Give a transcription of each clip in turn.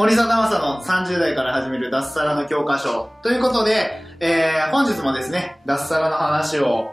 森貞正の30代から始める脱サラの教科書ということで、えー、本日もですね、脱サラの話を、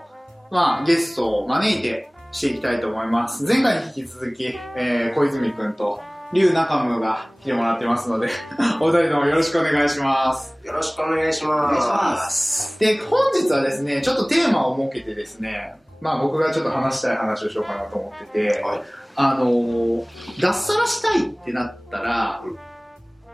まあ、ゲストを招いてしていきたいと思います。前回に引き続き、えー、小泉くんと、龍中夢が来てもらってますので、お二人ともよろしくお願いします。よろしくお願いします。お願いします。で、本日はですね、ちょっとテーマを設けてですね、まあ僕がちょっと話したい話をしようかなと思ってて、はいあのー脱サラしたいってなったら、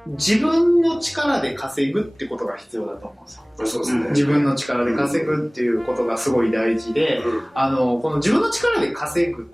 自分の力で稼ぐってことが必要だと思うんですよ。そうですね。自分の力で稼ぐっていうことがすごい大事で、うんあの、この自分の力で稼ぐ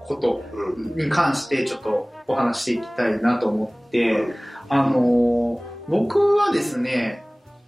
ことうんに関してちょっとお話していきたいなと思って、うんあの、僕はですね、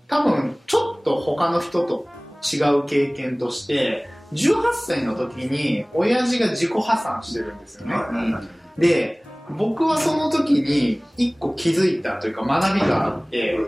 多分ちょっと他の人と違う経験として、18歳の時に親父が自己破産してるんですよね。はいで、僕はその時に一個気づいたというか学びがあって、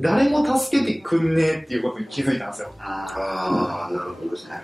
誰も助けてくんねえっていうことに気づいたんですよ。あああ、なるほどですね。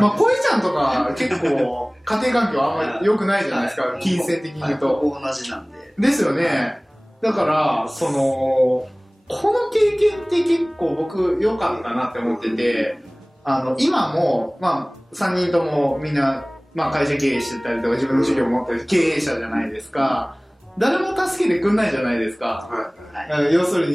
まあ、恋ちゃんとか結構家庭環境あんまり良くないじゃないですか、金銭的に言うと。同じなんで。ですよね。だから、その、この経験って結構僕良かったなって思ってて、あの、今も、まあ、3人ともみんな、まあ、会社経営してたりとか自分の事業を持ってる経営者じゃないですか。誰も助けてくんないじゃないですか。はうん要する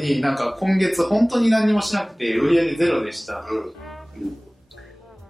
になんか今月本当に何もしなくて売り上げゼロでした。い。うん。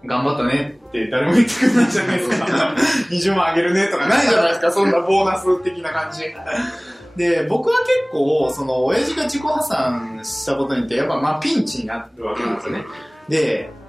頑張ったねって誰も言ってくれないじゃないですか。20万あげるねとかないじゃないですか、そんなボーナス的な感じ。で、僕は結構、その、親父が自己破産したことによって、やっぱまあピンチになるわけなんですよね。で、う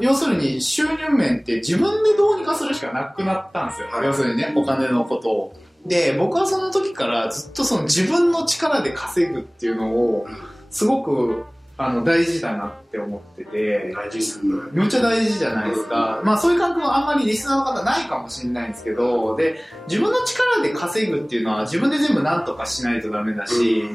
要するに収入面って自分でどうにかするしかなくなったんですよ。はい要するにね、お金のことを。で、僕はその時からずっとその自分の力で稼ぐっていうのを、すごく、あの、大事だなって思ってて、大事ですね。めっちゃ大事じゃないですか。まあそういう感覚はあんまりリスナーの方ないかもしれないんですけど、で、自分の力で稼ぐっていうのは自分で全部何とかしないとダメだし、うん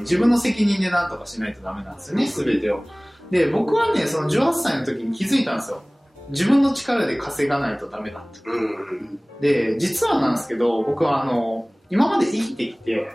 自分の責任で何とかしないとダメなんですよね、すべてを。で、僕はね、その18歳の時に気づいたんですよ。自分の力で稼がないとダメだって。うん。で、実はなんですけど、僕はあの、今まで生きてきて、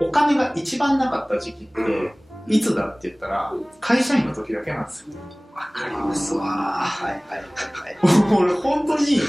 お金が一番なかった時期って、うんいつだって言ったら、会社員の時だけなんですよ。わかりますわ。はいはいはい 俺本当に生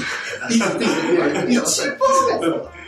きてきて、一番、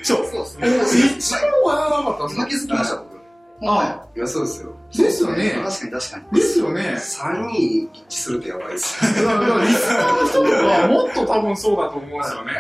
そう、そうですね。一番笑わなかったんですよ今気づきました、僕。あいや、そうですよ。ですよね。確かに確かに。ですよね。3人一致するってやばいです。だから、リスナーの人とかもっと多分そうだと思うんですよね。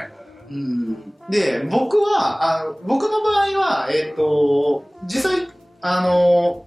うん。で、僕は、あの、僕の場合は、えっ、と、実際、あの、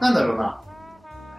なんだろうな、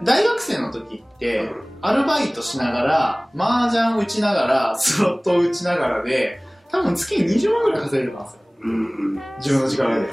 大学生の時って、アルバイトしながら、麻雀打ちながら、スロット打ちながらで、多分月に20万ぐらい稼いでたんですよ。うん。自分の力で。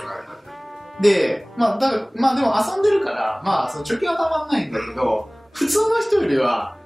で、まあ、だから、まあでも遊んでるから、まあ、その貯金はたまんないんだけど、普通の人よりは、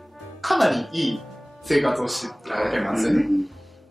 かなりいい生活をしてたわけなんですよね。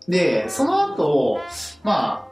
で、その後、まあ、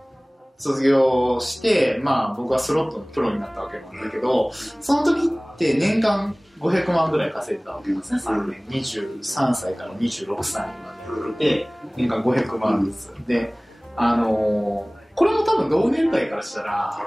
卒業して、まあ僕はスロットのプロになったわけなんだけど、その時って年間500万ぐらい稼いでたわけなんですね、3年。23歳から26歳までで、年間500万ずつ。で、あのーこれも多分同年代からしたら、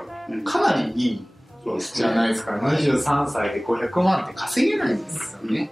かなりいいじゃないですか。23歳で500万って稼げないんですよね。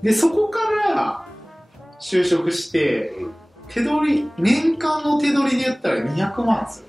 で、そこから就職して、手取り、年間の手取りで言ったら200万ですよ。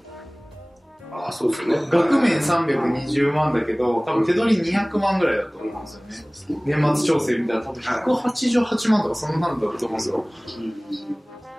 ああ、そうですよね。額面320万だけど、多分手取り200万ぐらいだと思うんですよね。年末調整みたいな多分188万とかそんなんだと思うんですよ。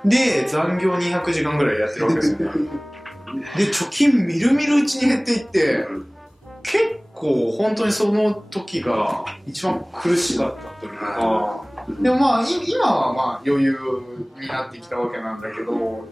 で、残業200時間ぐらいやってるわけですよね。で、貯金みるみるうちに減っていって、結構本当にその時が一番苦しかったというか、でもまあい今はまあ余裕になってきたわけなんだけど、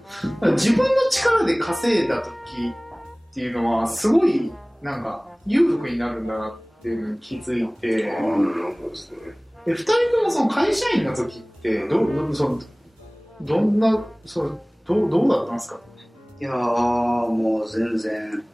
自分の力で稼いだ時っていうのはすごいなんか裕福になるんだなっていうのに気づいて、ですね。で二人ともその会社員の時ってどうどそのどんなそのどうどうだったんですか？いやー、もう全然、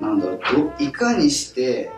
なんだろう、どいかにして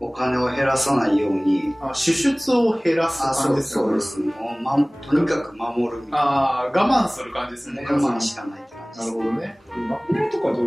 お金を減らさないように、あ支出を減らすあ、そう感じですか？そうです。もう、ま、とにかく守るみたいな。ああ我慢する感じですね我慢しかないって感じなです。るほどねまとめとかどうどう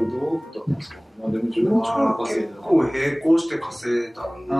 だったんですか？まあでも自分の力まあ稼いで結構並行して稼いだんで、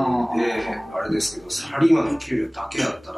あれですけど、サラリーマンの給料だけやったら、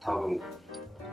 多分、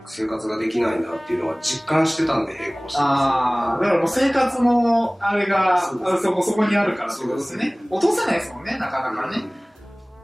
生活ができないなっていうのは実感してたんで並行してああだからもう生活のあれがそこそこにあるからってことですね。落とせないですもんねなかなかね。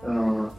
うん。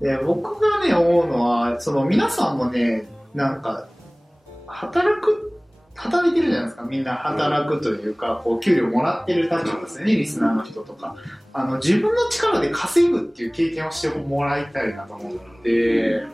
で僕がね思うのはその皆さんもねなんか働く働いてるじゃないですか。みんな働くというか、こう給料もらってる立場ですよねリスナーの人とか。あの自分の力で稼ぐっていう経験をしてもらいたいなと思って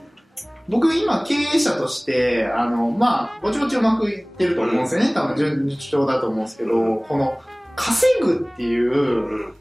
僕今経営者としてあのまあぼちぼちうまくいってると思うんですよね。多分順調だと思うんですけどこの稼ぐっていううん。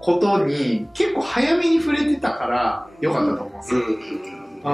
ことに結構早めに触れてたから良かったと思うんですよ。うん。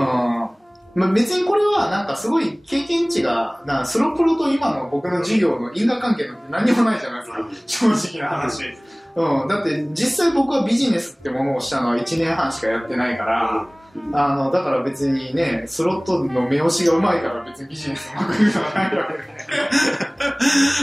まあ、別にこれはなんかすごい経験値がなスロプロと今の僕の事業の因果関係なんて何もないじゃないですか。正直な話、うん、だって実際僕はビジネスってものをしたのは1年半しかやってないから、あのだから別にねスロットの目押しがうまいから別にビジネスうまくいくのはないわけ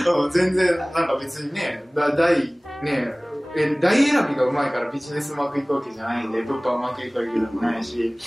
で、うん、全然なんか別にねだ大ねえ大選びがうまいからビジネスうまくいくわけじゃないんで物販うまくいくわけでもないし、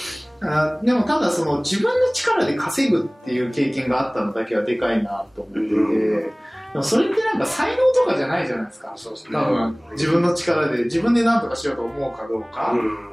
あでもただその自分の力で稼ぐっていう経験があったのだけはでかいなと思ってて、うん。でもそれってなんか才能とかじゃないじゃないですか。そうですね。多分自分の力で自分で何とかしようと思うかどうか、うん。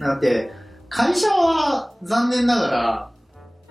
だって会社は残念ながら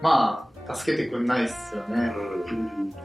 まあ助けてくんないっすよね。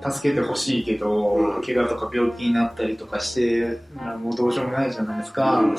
うん。助けてほしいけど、うん。怪我とか病気になったりとかしてもうどうしようもないじゃないですか、うん。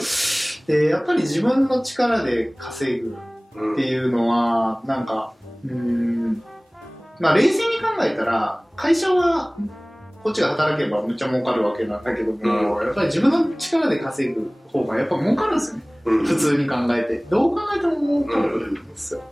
でやっぱり自分の力で稼ぐうんっていうのはなんかうーん。まあ冷静に考えたら会社はこっちが働けばむっちゃ儲かるわけなんだけども、やっぱり自分の力で稼ぐ方がやっぱ儲かるんですよね。うん。普通に考えて。どう考えても儲かるんですよ、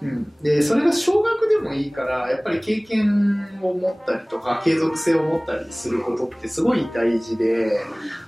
うん、でそれが少額でもいいからやっぱり経験を持ったりとか継続性を持ったりすることってすごい大事で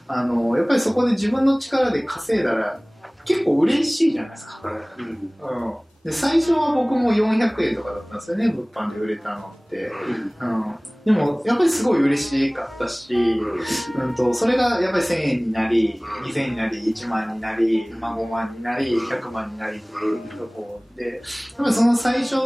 あのやっぱりそこで自分の力で稼いだら結構嬉しいじゃないですか。うんうん、で最初は僕も400円とかだったんですよね物販で売れたのって、うん、でもやっぱりすごい嬉しかったし、うん、とそれがやっぱり1000円になりうん2000円になり1万になり、まあ、5万になり100万になりっていうところでやっぱりその最初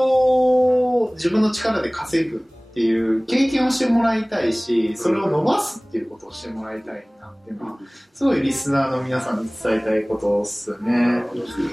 自分の力で稼ぐっていう経験をしてもらいたいしそれを伸ばすっていうことをしてもらいたいなっていうのはすごいリスナーの皆さんに伝えたいことっすよね。そうですね。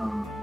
うん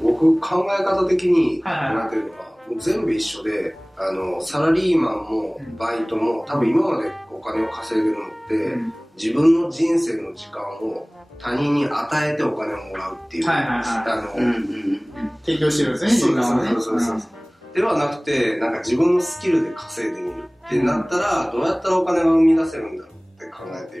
僕考え方的に考はいはい。えてるのはもう全部一緒であのサラリーマンもうん。バイトも多分今までお金を稼いでるのって、うん。自分の人生の時間を他人に与えてお金をもらうっていう、はいはいはい。あの、うんうん提供してるんですね、時そうです間をね。そうですそうです。ではなくてなんか自分のスキルで稼いでみるってなったら、どうやったらお金が生み出せるんだろうって考えて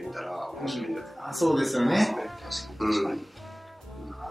みたら面白いんじゃないあそうですよね。確かに確かに。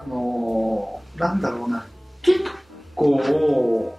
あのー、なんだろうな。結構、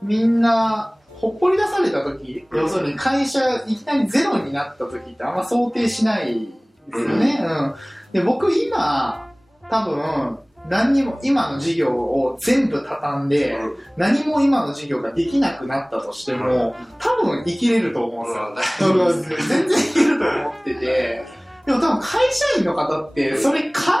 みんな、ほっぽり出された時、うん要するに会社いきなりゼロになった時ってあんま想定しないですよね。うん。で、僕今、多分、何にも、今の事業を全部畳んで、何も今の事業ができなくなったとしても、多分生きれると思うんですよ。うん全然いけると思ってて、でも多分会社員の方って、それか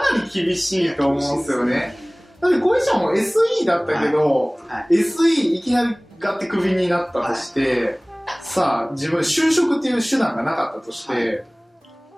なり厳しいと思うんですよね。だって、小石ちゃんも SE だったけど、は SE い。きなりがってクビになったとして、さあ、自分、就職っていう手段がなかったとして、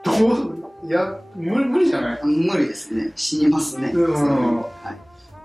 どう、いや、無理無理じゃない？無理ですね。死にますね。うん。は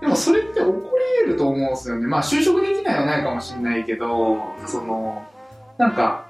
い。でもそれって起こり得ると思うんですよね。まあ就職できないはないかもしれないけど、その、なんか、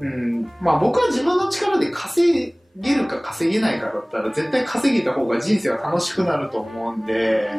うん、まあ僕は自分の力で稼げるか稼げないかだったら絶対稼げた方が人生は楽しくなると思うんで、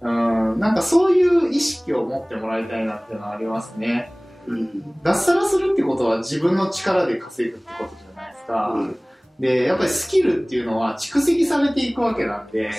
うん、なんかそういう意識を持ってもらいたいなっていうのはありますね。うん。脱サラするってことは自分の力で稼ぐってことじゃないですか。うんで、やっぱりスキルっていうのは蓄積されていくわけなんで。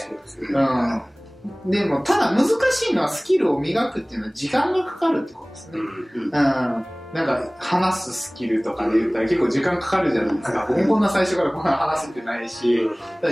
うん。でも、ただ難しいのはスキルを磨くっていうのは時間がかかるってことですね。うんうん。なんか、話すスキルとかで言ったら結構時間かかるじゃないですか。僕もこんな最初からこんな話せてないし、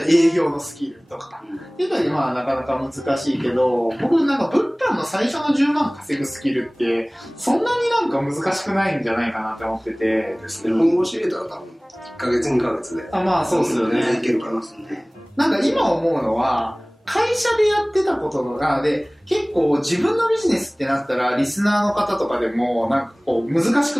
営業のスキルとか。やっぱりまあなかなか難しいけど、僕なんか物販の最初の10万稼ぐスキルって、そんなになんか難しくないんじゃないかなって思ってて。ですね。本腰入れたら多分、1ヶ月、2ヶ月で。あまあそうですよね。いけるかな。ね。なんか今思うのは、会社でやってたこととかで、結構自分のビジネスってなったら、リスナーの方とかでも、なんかこう難しく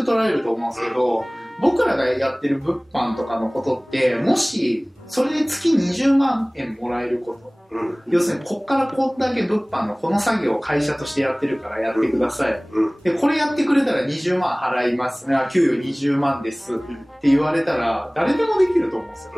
捉えると思うんですけど、僕らがやってる物販とかのことって、もし、それで月20万円もらえること。うん。要するに、こっからこんだけ物販のこの作業を会社としてやってるからやってください。うん。で、これやってくれたら20万払います給与20万です。って言われたら、誰でもできると思うんですよ。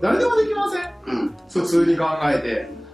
誰でもできません。普通に考えて。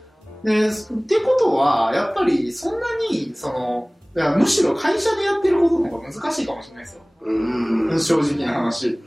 で、ってことは、やっぱりそんなに、その、いやむしろ会社でやってることの方が難しいかもしれないですよ。うん。正直な話。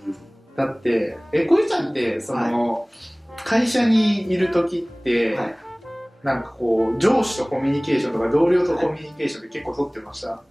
だって、え、こいちゃんって、その、会社にいる時って、はいなんかこう、上司とコミュニケーションとか同僚とコミュニケーションって結構取ってました？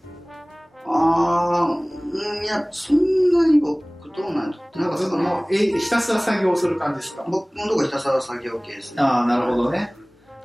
あー、うん、いや、そんなに僕どうなんやなんかちょっともう、え、ひたすら作業する感じですか？僕のとこひたすら作業系ですね。ああ、なるほどね。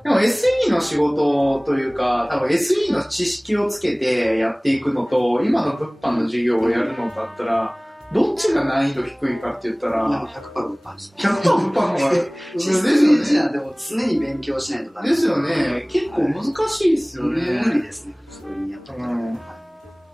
でも SE の仕事というか、多分 SE の知識をつけてやっていくのと、今の物販の授業をやるのだったら、どっちが難易度低いかって言ったら、100%物販です。100%物販の方が、システムエンジニでも常に勉強しないとダメですよね。結構難しいですよ無理ね。ですね。普通にやってうん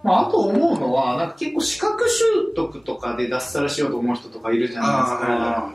まあ、あと思うのは、なんか結構資格習得とかで脱サラしようと思う人とかいるじゃないですか。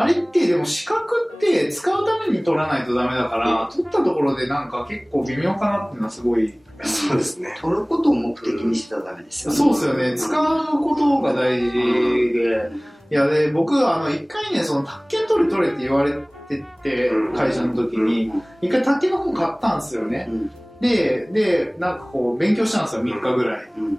あれって、でも資格って使うために取らないとダメだから、取ったところでなんか結構微妙かなっていうのはすごい。そうですね。取ることを目的にしてたらダメですよね。そうですよね。使うことが大事で。いや、で、僕、あの、一回ね、その、宅建取れ取れって言われててう、ん会社の時に、一回宅建の本買ったんですよね。うんで、で、なんかこう、勉強したんですよ、3日ぐらい。うん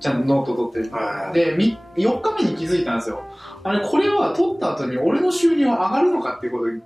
ちゃんとノート取って。はいで、み4日目に気づいたんですよ。あれ、これは取った後に俺の収入は上がるのかっていうことに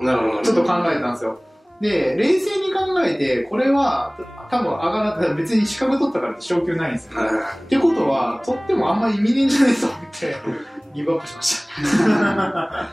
なるほど。ちょっと考えたんですよ。で、冷静に考えて、これは多分上がら別に資格取ったからって昇給ないんですよ。ってことは、取ってもあんまり意味ねえんじゃないと思って、ギブアップしました。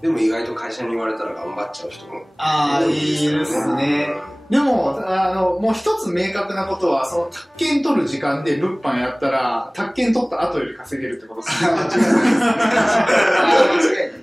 でも意外と会社に言われたら頑張っちゃう人もああ、多いいですね。でも、あの、もう一つ明確なことは、その、宅建取る時間で物販やったら、宅建取った後より稼げるってことですね。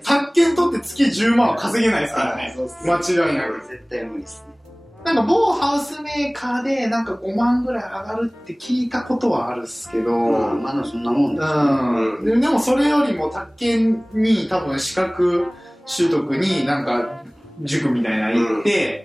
宅建取って月10万は稼げないですからね。間違いなく。絶対無理ですね。なんか某ハウスメーカーでなんか5万ぐらい上がるって聞いたことはあるっすけど、まあ、まだそんなもんです。うん、ででもそれよりも宅建に多分資格習得になんか塾みたいなの行って、うん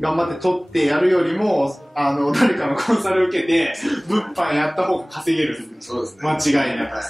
頑張って取ってやるよりもあの 誰かのコンサル受けて物販やった方が稼げる。そうですね。間違いなく。はい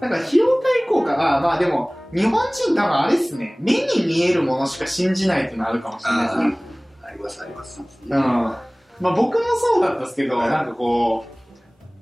だから費用対効果がまあでも日本人多分あれっすね。目に見えるものしか信じないっていうのはあるかもしれないですね。ありますあります。うん。まあ僕もそうだったんですけど、はい。なんかこ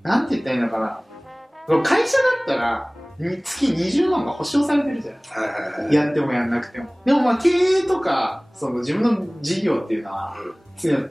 う、なんて言ったらいいのかな。会社だったら、に月20万が保証されてるじゃないですか。はいはいはい。やってもやんなくても。でもまあ経営とか、その自分の事業っていうのは、強い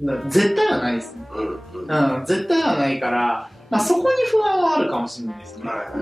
な絶対はないですね。うんうん。うん、絶対はないから、まあそこに不安はあるかもしれないですね。は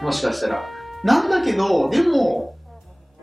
もしかしたら。なんだけど、でも、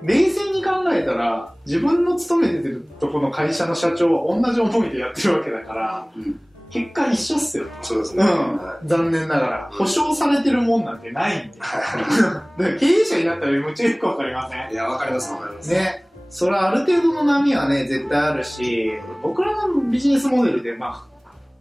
冷静に考えたら、自分の勤めてるとこの会社の社長は同じ思いでやってるわけだから、うん結果一緒っすよ。い。そうですね。うんは。残念ながら。保証されてるもんなんてないんで。だから経営者になったらめっちゃよくわかりません？い。いや、わかりますわかります。ね。それはある程度の波はね、絶対あるし、僕らのビジネスモデルで、ま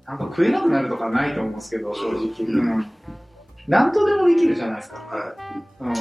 あ、なんか食えなくなるとかないと思うんですけど、正直。ううん。なんとでもできるじゃないですか。はうん。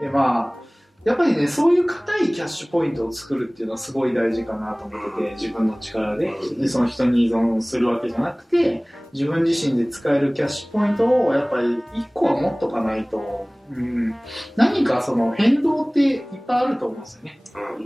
で、まあ、やっぱりね、そういう硬いキャッシュポイントを作るっていうのはすごい大事かなと思ってて、自分の力でその人に依存するわけじゃなくて、自分自身で使えるキャッシュポイントをやっぱり一個は持っとかないと、うん、何かその変動っていっぱいあると思うんですよね。い。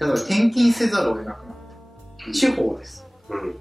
例えば転勤せざるを得なくなった。地方です。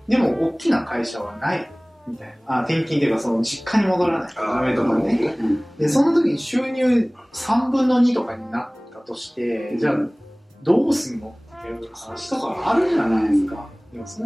でも大きな会社はない。みたいな。あ、転勤っていうか、その実家に戻らないとダメとかね。ね。で、その時に収入3分の2とかになったとして、じゃあ、どうすんのっていう話とかあるじゃないですか。でもそ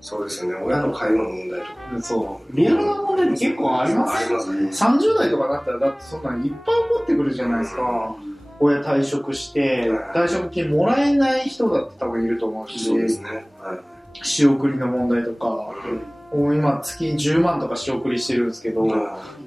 そうですよね。親の介護の問題とか。そう。リアルな問題って結構ありますありますね。30代とかだったら、だってそんなのいっぱい起こってくるじゃないですか。親退職して、退職金もらえない人だって多分いると思うし、そうですね。はい。仕送りの問題とか、もう今月10万とか仕送りしてるんですけど、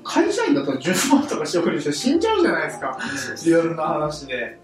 会社員だと10万とか仕送りして死んじゃうじゃないですか。リアルな話で。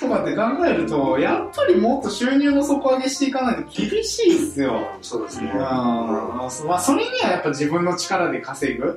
とかって考えると、やっぱりもっと収入の底上げしていかないと厳しいっすよ。そうですね。うん。はまあ、それにはやっぱ自分の力で稼ぐ。い。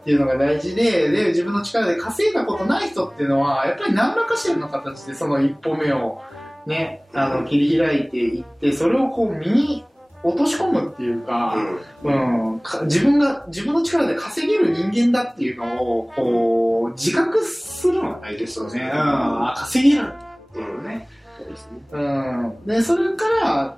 っていうのが大事で、で、自分の力で稼いだことない人っていうのは、やっぱり何らかしらの形でその一歩目をね、あの、切り開いていって、それをこう身に落とし込むっていうか、うん、か自分が、自分の力で稼げる人間だっていうのを、こう、自覚するのが大事ですよね。うん、あ、稼げるんだっていうね。そうですね。うん。で、それから、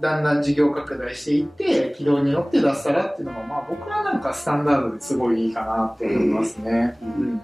だんだん事業拡大していって、軌道に乗って脱サラっていうのが、まあ僕はなんかスタンダードですごいいいかなって思いますね。ううんん。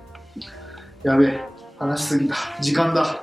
やべえ、話しすぎた。時間だ。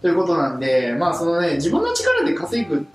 ということなんで、まあそのね、自分の力で稼ぐ、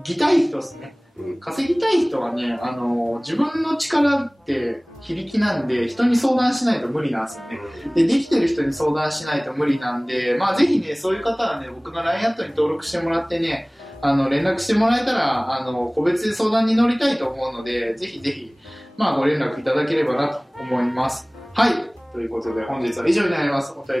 ぎたい人ですね。うん稼ぎたい人はね、あの、自分の力って非力なんで、人に相談しないと無理なんですよね。で、できてる人に相談しないと無理なんで、まあぜひね、そういう方はね、僕の LINE アットに登録してもらってね、あの、連絡してもらえたら、あの、個別で相談に乗りたいと思うので、ぜひぜひ、まあご連絡いただければなと思います。はい。ということで、本日は以上になります。お二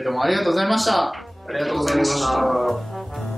人ともありがとうございました。ありがとうございました。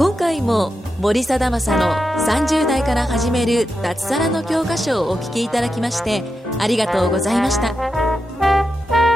今回も森貞正の30代から始める脱サラの教科書をお聞きいただきましてありがとうございました。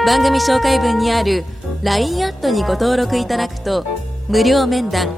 番組紹介文にある LINE アットにご登録いただくと無料面談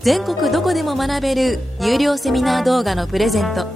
全国どこでも学べる有料セミナー動画のプレゼント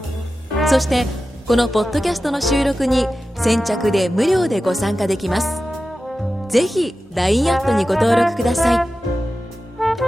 そしてこのポッドキャストの収録に先着で無料でご参加できます。ぜひ LINE アットにご登録ください。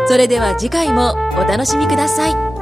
それでは次回もお楽しみください。